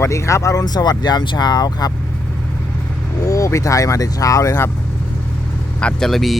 วัสดีครับอรุณสวัสดิ์ยามเช้าครับ โอ้พี่ไทยมาแต่เช้าเลยครับอัดจระบี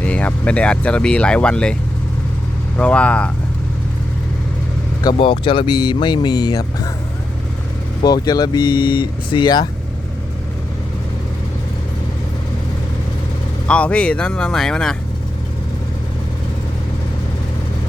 นี่ครับไม่ได้อัดจระบีหลายวันเลย เพราะว่ากระบอกจระบีไม่มีครับบอกจระบีเสียอ๋อพี่นั่นไหนมานะ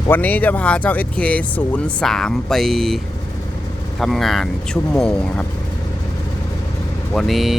วันนี้จะพาเจ้า SK 0 3ไปทำงานชั่วโมงครับ วันนี้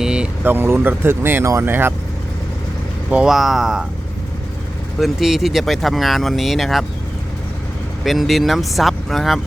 ต้องลุ้นระทึกแน่นอนนะครับ เพราะว่าพื้นที่ที่จะไปทำงานวันนี้นะครับ เป็นดินน้ำซับนะครับ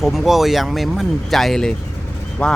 ผมก็ยังไม่มั่นใจเลย ว่า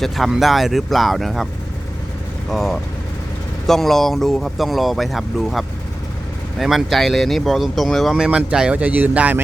จะทำได้หรือเปล่านะครับ ก็ต้องลองดูครับต้องรอไปทำดูครับ ไม่มั่นใจเลยอันนี่บอกตรงๆเลยว่าไม่มั่นใจว่าจะยืนได้ไหม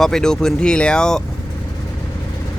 พราะไปดูพื้นที่แล้ว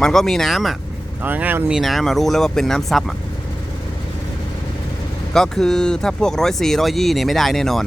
มันก็มีน้ำอะเอาง่ายๆมันมีน้ำมารู้แล้วว่าเป็นน้ำซับอะ ก็คือถ้าพวกร้อยสี่ร้อยยี่เนี่ยไม่ได้แน่นอน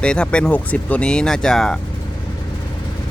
แต่ถ้าเป็นหกสิบตัวนี้น่าจะ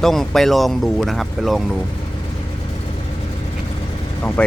ต้องไปลองดูนะครับ ไปลองดูต้องไป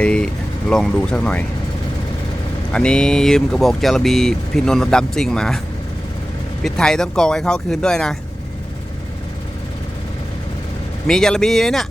ลองดูสักหน่อย อันนี้ยืมกระบอกจระบีพี่นนท์ดัมซิ่งมา พิษไทยต้องกองให้เขาคืนด้วยนะ มีจระบีไหมเนี่ย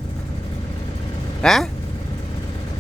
นะ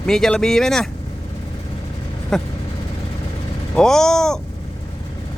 มีจระบีไหมนี่ยโอ้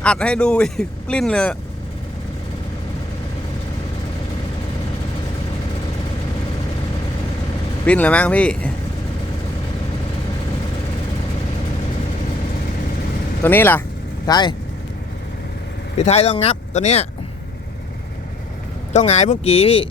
อัดให้ดูอีกปลิ้นเลยปลิ้นเลยมั้งพี่ ตัวนี้ล่ะไทย พี่ไทยต้องงับตัวเนี้ยต้องหงายเมื่อกี้พี่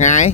หงาย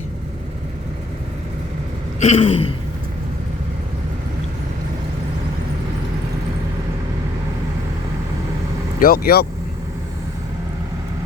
ยกยก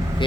โอเค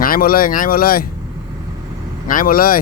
หงายหมดเลยหงายหมดเลยหงายหมดเลย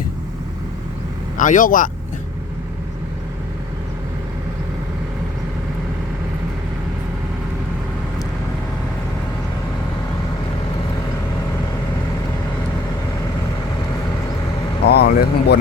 เอายกว่ะ อ๋อเรือข้างบน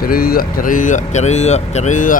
จะเรือจะเรือจะเรือจะเรือ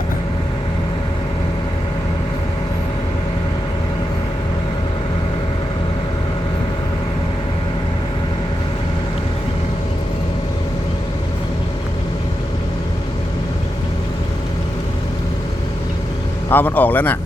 เอามันออกแล้วน่ะ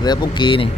เรือปุ้งกีนี่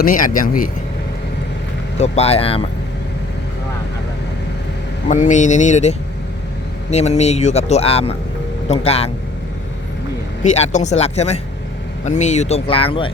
ตัวนี้อัดยังพี่ ตัวปลายอาร์มอะข้างล่างอะไรครับมันมีในนี่เลยดิ นี่มันมีอยู่กับตัวอาร์มอะ ตรงกลางนี่พี่อัดตรงสลักใช่ไหม มันมีอยู่ตรงกลางด้วย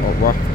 โอเ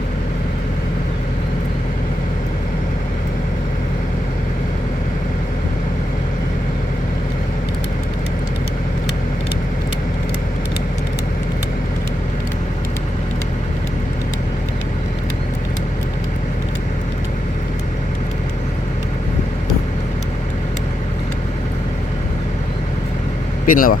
ปิ้นแล้ววะ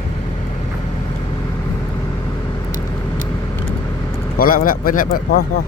พอแล้วพอแล้วไปแล้วพอพอ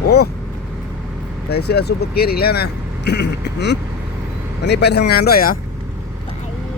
โอ้ใส่เสื้อซูเปอร์เกตอีกแล้วนะหืมวันนี้ไปทำงานด้วยเหรอ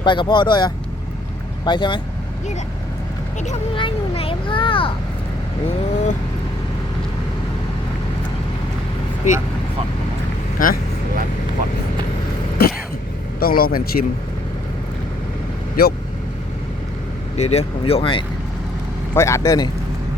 ไปกับพ่อด้วยเหรอไปใช่ไหมไปอยู่ไหนไปทำงานอยู่ไหนพ่อเออพี่ขอดฮะร้านขอดต้องลองแผ่นชิม ยก เดี๋ยวเดี๋ยวผมยกให้ ค่อยอัดเด้อนี่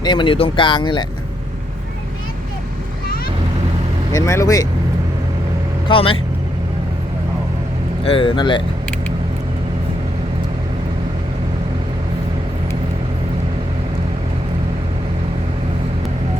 นี่มันอยู่ตรงกลางนี่แหละ เห็นไหมลูกพี่ เข้าไหม เออ นั่นแหละ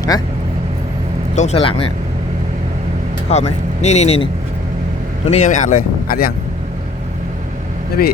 ฮะ ตรงฉลักเนี่ย เข้าไหม นี่นี่นี่นี่ตรงนี้ยังไม่อัดเลย อัดยังไม่พี่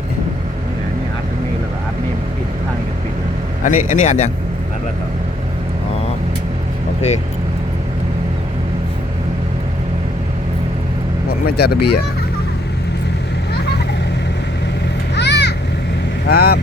อันนี้อันนี้อัดยัง อัดแล้วก็อ๋อ โอเค หมดไม่จัดระเบียบครับ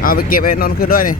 เอาไปเก็บไอ้นนท์ขึ้นด้วยนี่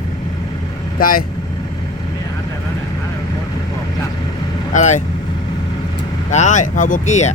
ใจายนี่อัดแบบนั้นแหละอัดแบบโคตรบอกจับอะไร ได้ พาวโบกี้อะ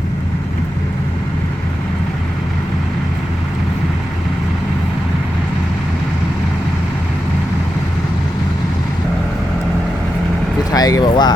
พี่ไทยแกบอกว่า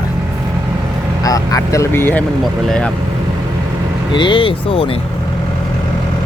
อัดจระบีให้มันหมดไปเลยครับอีนี่สู้นี่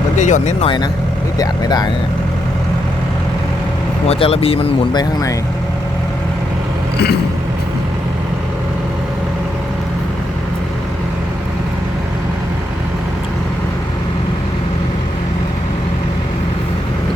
มันจะหย่อนนิดหน่อยนะนี่แต่อัดไม่ได้นี่หัวจระบีมันหมุนไปข้างใน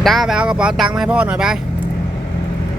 ตาไปเอากระเป๋าตังค์มาให้พ่อหน่อยไป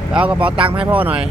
ไป เอากระเป๋าตังค์มาให้พ่อหน่อย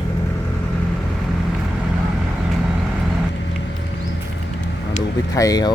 มา ดูพี่ไทยเขา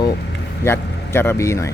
ยัดจารบีหน่อย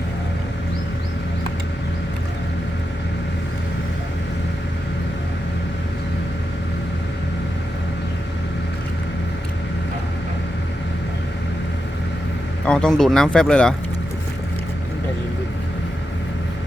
อ๋อ ต้องดูดน้ำแฟบเลยเหรอ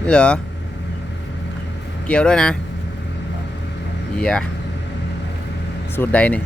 นี่เหรอ เกี่ยวด้วยนะเอียสูตรใดนี่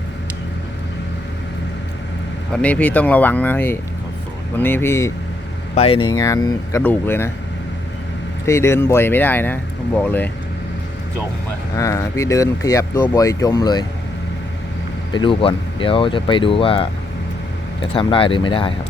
วันนี้พี่ต้องระวังนะพี่ วันนี้พี่ไปในงานกระดูกเลยนะ พี่เดินบ่อยไม่ได้นะผมบอกเลย จมอะอ่า พี่เดินขยับตัวบ่อยจมเลย ไปดูก่อน เดี๋ยวจะไปดูว่า จะทำได้หรือไม่ได้ครับ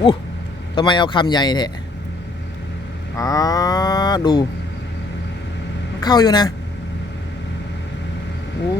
อู้ทำไมเอาคำใหญ่แท้อ๋อดูมันเข้าอยู่นะอู้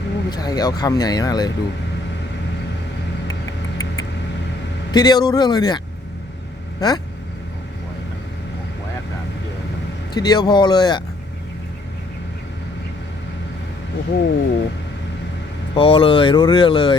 อู้พี่ชายเอาคำใหญ่มากเลยดู ทีเดียวรู้เรื่องเลยเนี่ยฮะหวยมันหวยอากาศเยอะทีเดียวพอเลยอะโอ้โหพอเลยรู้เรื่องเลย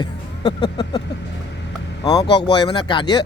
อ๋อกอกบอยมันอากาศเยอะ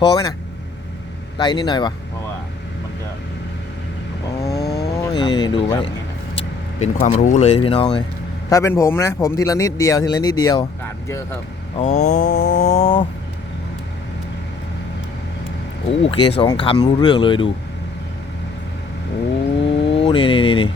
พอไหมนะไตนิดหน่อยวะเพราะว่ามันจะอ๋อนี่นี่ดูไว้ เป็นความรู้เลยพี่น้องเลยถ้าเป็นผมนะ ผมทีละนิดเดียวทีละนิดเดียว อากาศเยอะครับ อ๋อโอ้โอ เคสองคำรู้เรื่องเลยดู โอ้ นี่นี่นี่นี่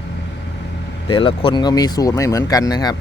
แต่ละคนก็มีสูตรไม่เหมือนกันนะครับ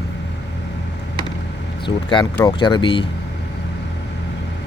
สูตรการกรอกจารบี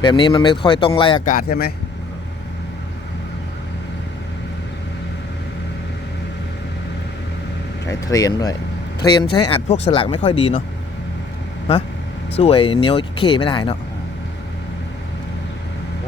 แบบนี้มันไม่ค่อยต้องไล่อากาศใช่ไหมใช้เทรนด้วย เทรนใช้อัดพวกสลักไม่ค่อยดีเนาะ ฮะ สวยเนียวเคไม่ได้เนาะ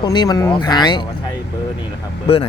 พวกนี้มันหายเขว่าใช้เบอร์นี่แหละครับเบอร์ไหน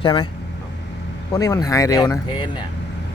ใช่ไหมพวกนี้มันหายเร็วนะ เทนเนี่ย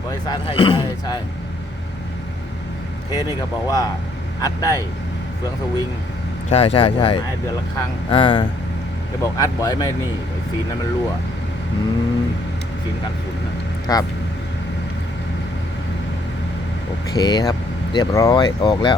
บริษัทให้ใช้ใช้เทนนี่ก็บอกว่า อัดได้เฟืองสวิงใช่ใช่ใช่ไม้เดือนละครั้งอ่าจะบอกอัดบ่อยไหมนี่ไอ้ซีนนั้นมันรั่วอืมซีนกันฝุ่นนะครับ โอเคครับ เรียบร้อยออกแล้ว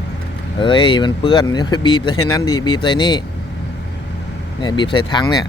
เฮ้ย มันเปื้อนอย่าไปบีบใส่นั้นดิบีบใส่นี่ เนี่ยบีบใส่ถังเนี่ย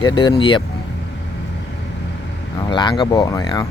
อย่าเดินเหยียบเอาล้างกระบอกหน่อยเอา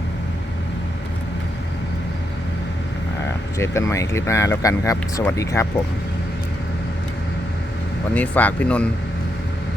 อ่าเจอกันใหม่คลิปหน้าแล้วกันครับ สวัสดีครับผม วันนี้ฝากพี่นนท์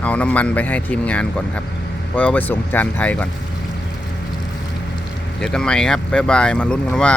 เอาน้ำมันไปให้ทีมงานก่อนครับเพราะเอาไปส่งจานไทยก่อนเจอกันใหม่ครับบ๊ายบายมาลุ้นกันว่า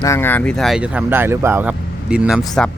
หน้างานพี่ไทยจะทำได้หรือเปล่าครับ ดินน้ำซับ